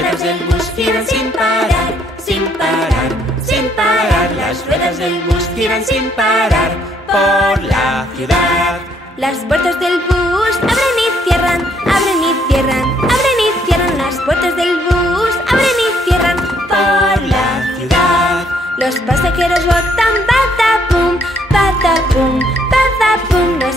ruedas del bus giran sin parar, sin parar, sin parar. Las ruedas del bus giran sin parar por la ciudad. Las puertas del bus abren y cierran, abren y cierran, abren y cierran. Las puertas del bus abren y cierran por la ciudad. Los pasajeros botan patapum, patapum, patapum. Los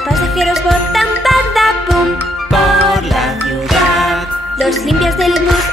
pasajeros botan patapum por la ciudad. Los limpias del bus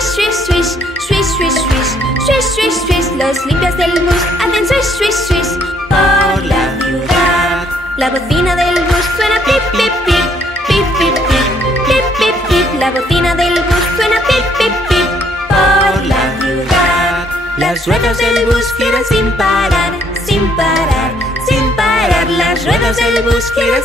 swish, swish, swish, swish, swish, swish, swish, swish. Los limpias del bus hacen swish, swish, swish por la ciudad. La bocina del bus suena pip, pip, pip, pip, pip, pip, pip, pip, pip. La bocina del bus suena pip, pip, pip por la ciudad. Las ruedas del bus giran sin parar, sin parar, sin parar. Las ruedas del bus giran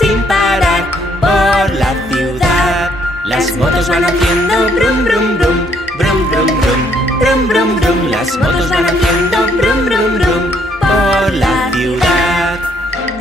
sin parar por la ciudad. Las motos van haciendo brum brum brum, brum brum brum, brum brum brum. Las motos van haciendo brum brum brum por la ciudad.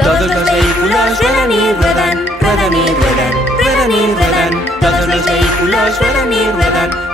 Todos los vehículos ruedan y ruedan, ruedan y ruedan, ruedan y ruedan. Todos los vehículos ruedan y ruedan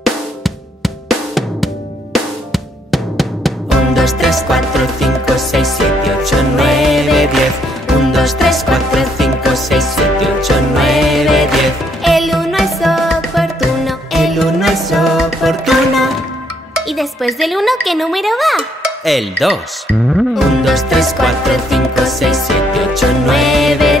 Después del 1, ¿qué número va? El 2. 1, 2, 3, 4, 5, 6, 7, 8, 9,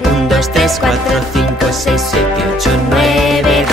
10. 1, 2, 3, 4, 5, 6, 7, 8, 9,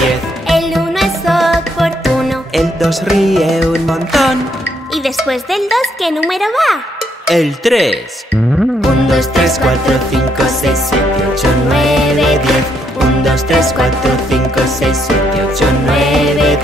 10. El 1 es oportuno. El 2 ríe un montón. ¿Y después del 2, qué número va? El 3. 1, 2, 3, 4, 5, 6, 7, 8, 9, 10. 1, 2, 3, 4, 5, 6, 7, 8, 9,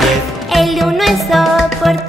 10. El 1 es oportuno.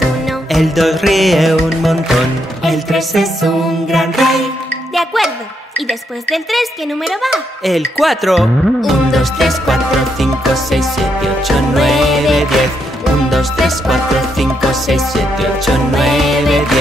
El 2 ríe un montón. El 3 es un gran rey. De acuerdo. Y después del 3, ¿qué número va? El 4. 1, 2, 3, 4, 5, 6, 7, 8, 9, 10. 1, 2, 3, 4, 5, 6, 7, 8, 9, 10.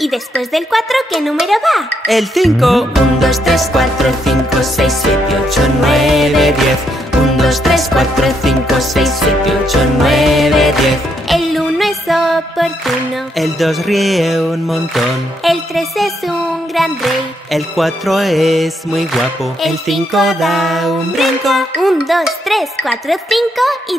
Y después del cuatro, ¿qué número va? El 5. 1, 2, 3, 4, 5, 6, 7, 8, 9, 10. 1, 2, 3, 4, 5, 6, 7, 8, 9, 10. El uno es oportuno. El 2 ríe un montón. El tres es un gran rey. El 4 es muy guapo. El 5 da un brinco. Un, dos, tres, cuatro, cinco. Y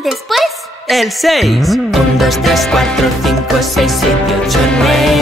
después. El 6. 1, 2, 3, 4, 5, 6, 7, 8,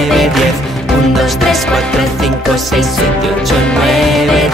9, 10. 1, 2, 3, 4, 5, 6, 7, 8, 9,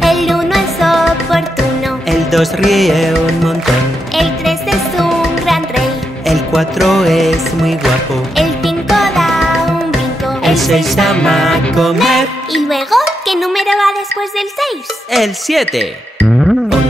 10. El uno es oportuno. El 2 ríe un montón. El tres es un gran rey. El 4 es muy guapo. El cinco da un brinco. El 6 ama a comer. Y luego, ¿qué número va después del seis? El 7.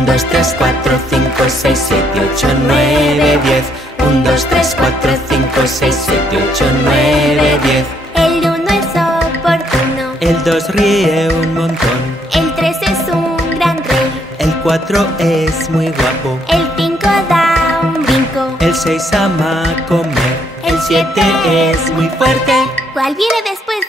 1, 2, 3, 4, 5, 6, 7, 8, 9, 10. 1, 2, 3, 4, 5, 6, 7, 8, 9, 10. El uno es oportuno. El 2 ríe un montón. El tres es un gran rey. El 4 es muy guapo. El cinco da un brinco. El 6 ama comer. El 7 es muy fuerte. ¿Cuál viene después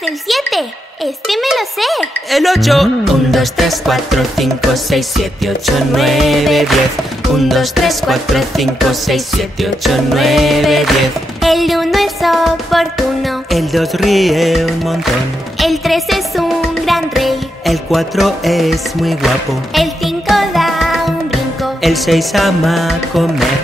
del siete? Este me lo sé. El 8. 1, 2, 3, 4, 5, 6, 7, 8, 9, 10. 1, 2, 3, 4, 5, 6, 7, 8, 9, 10. El uno es oportuno. El 2 ríe un montón. El tres es un gran rey. El 4 es muy guapo. El cinco da un brinco. El 6 ama comer.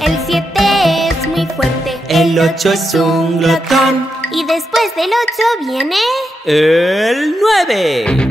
El siete es muy fuerte. El 8 es un glotón. Y después del 8 viene... El 9.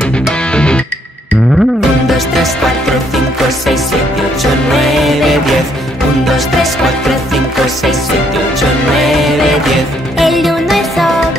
1, 2, 3, 4, 5, 6, 7, 8, 9, 10. 1, 2, 3, 4, 5, 6, 7, 8, 9, 10. El 1 es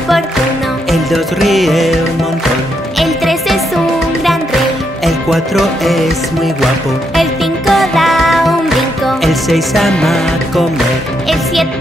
oportuno. El 2 ríe un montón. El 3 es un gran rey. El 4 es muy guapo. El 5 da un brinco. El 6 ama comer. El 7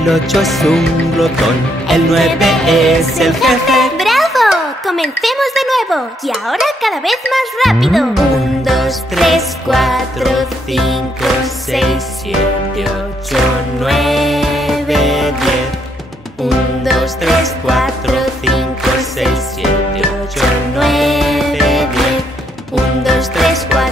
el 8 es un glotón, el 9 es el jefe. ¡Bravo! Comencemos de nuevo y ahora cada vez más rápido. 1, 2, 3, 4, 5, 6,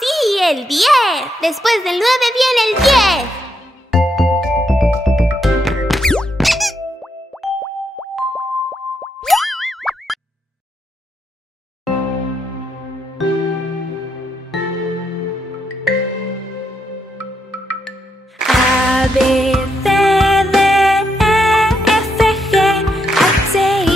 Sí, el 10. Después del 9 viene el 10.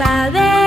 esta.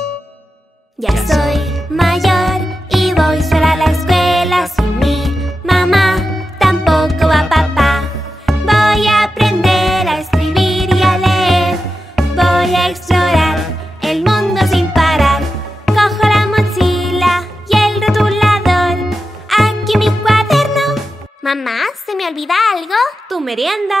Mamá, ¿se me olvida algo? Tu merienda.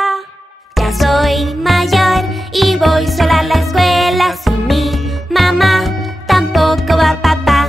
Ya soy mayor y voy sola a la escuela sin mi mamá, tampoco va papá.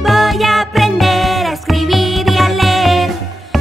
Voy a aprender a escribir y a leer.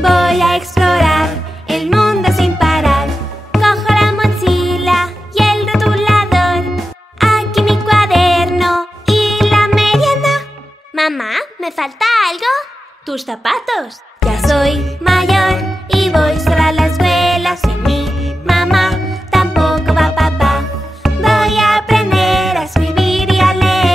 Voy a explorar el mundo sin parar. Cojo la mochila y el rotulador. Aquí mi cuaderno y la merienda. Mamá, ¿me falta algo? Tus zapatos. Ya soy mayor.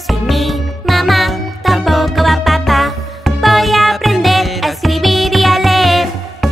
soy mi mamá, tampoco va papá. Voy a aprender a escribir y a leer.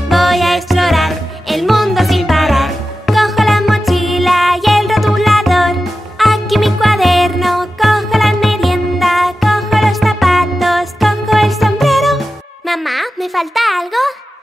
Voy a explorar el mundo sin parar. Cojo la mochila y el rotulador. Aquí mi cuaderno, cojo la merienda, cojo los zapatos, cojo el sombrero. Mamá, ¿me falta algo?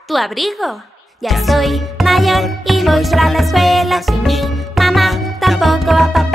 Tu abrigo. Ya soy mayor y voy sola a la escuela. Soy mi mamá, tampoco va papá.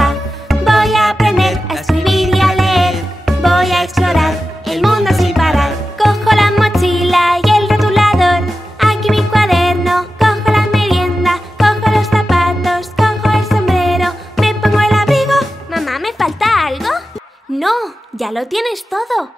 Ya lo tienes todo.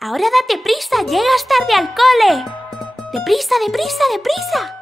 Ahora date prisa, llegas tarde al cole. Deprisa, deprisa, deprisa.